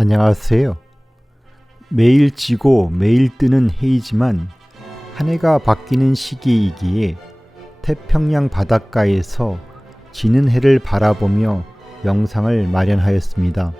안녕하세요. 매일 지고 매일 뜨는 해이지만 한 해가 바뀌는 시기이기에 태평양 바닷가에서 지는 해를 바라보며 영상을 마련하였습니다.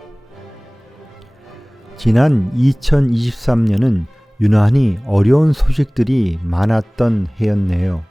지난 2023년은 유난히 어려운 소식들이 많았던 해였네요.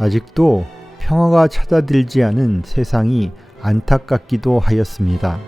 아직도 평화가 찾아들지 않은 세상이 안타깝기도 하였습니다.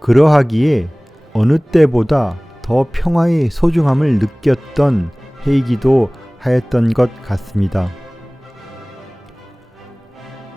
그러하기에 어느 때보다 더 평화의 소중함을 느꼈던 해이기도 하였던 것 같습니다.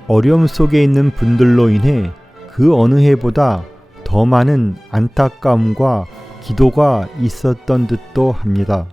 어려움 속에 있는 분들로 인해 그 어느 해보다 더 많은 안타까움과 기도가 있었던 듯도 합니다.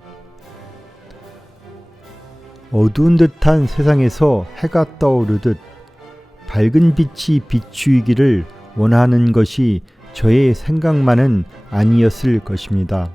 어두운 듯한 세상에서 해가 떠오르듯 밝은 빛이 비추이기를 원하는 것이 저의 생각만은 아니었을 것입니다.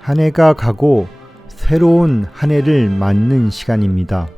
한 해가 가고 새로운 한 해를 맞는 시간입니다.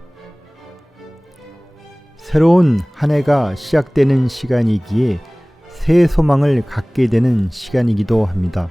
새로운 한 해가 시작되는 시간이기에 새 소망을 갖게 되는 시간이기도 합니다.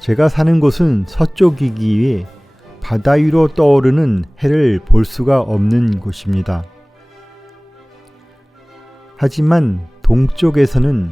제가 사는 곳은 서쪽이기에 바다 위로 떠오르는 해를 볼 수가 없는 곳입니다. 하지만 동쪽에서는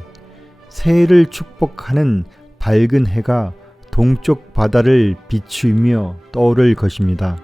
새해를 축복하는 밝은 해가 동쪽 바다를 비추며 떠오를 것입니다.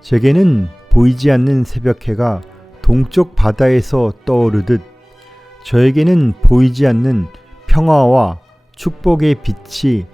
제게는 보이지 않는 새벽해가 동쪽 바다에서 떠오르듯 저에게는 보이지 않는 평화와 축복의 빛이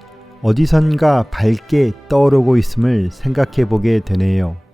어디선가 밝게 떠오르고 있음을 생각해 보게 되네요.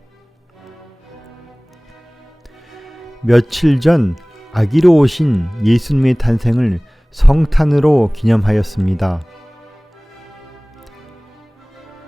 며칠 전 아기로 오신 예수님의 탄생을 성탄으로 기념하였습니다.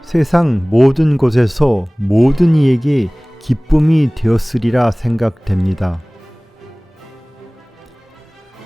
세상 모든 곳에서 모든 이에게 기쁨이 되었으리라 생각됩니다.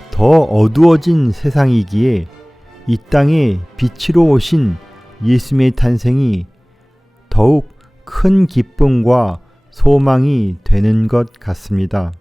더 어두워진 세상이기에 이 땅에 빛으로 오신 예수님의 탄생이 더욱 큰 기쁨과 소망이 되는 것 같습니다.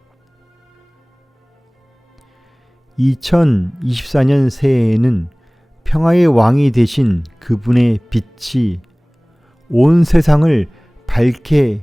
2024년 새해에는 평화의 왕이 되신 그분의 빛이 온 세상을 밝게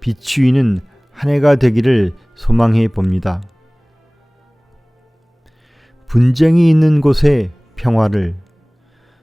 비추이는 한 해가 되기를 소망해 봅니다. 분쟁이 있는 곳에 평화를,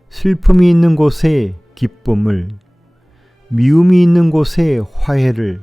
슬픔이 있는 곳에 기쁨을, 미움이 있는 곳에 화해를,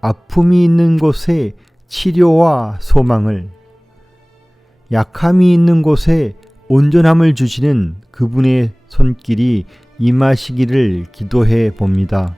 아픔이 있는 곳에 치료와 소망을, 약함이 있는 곳에 온전함을 주시는 그분의 손길이 임하시기를 기도해 봅니다.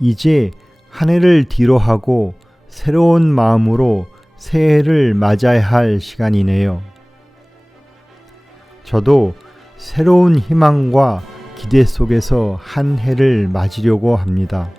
이제 한 해를 뒤로 하고 새로운 마음으로 새해를 맞아야 할 시간이네요. 저도 새로운 희망과 기대 속에서 한 해를 맞으려고 합니다.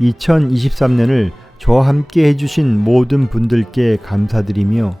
2023년을 저와 함께 해주신 모든 분들께 감사드리며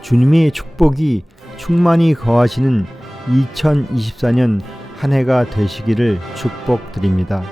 주님의 축복이 충만히 거하시는 2024년 한 해가 되시기를 축복드립니다.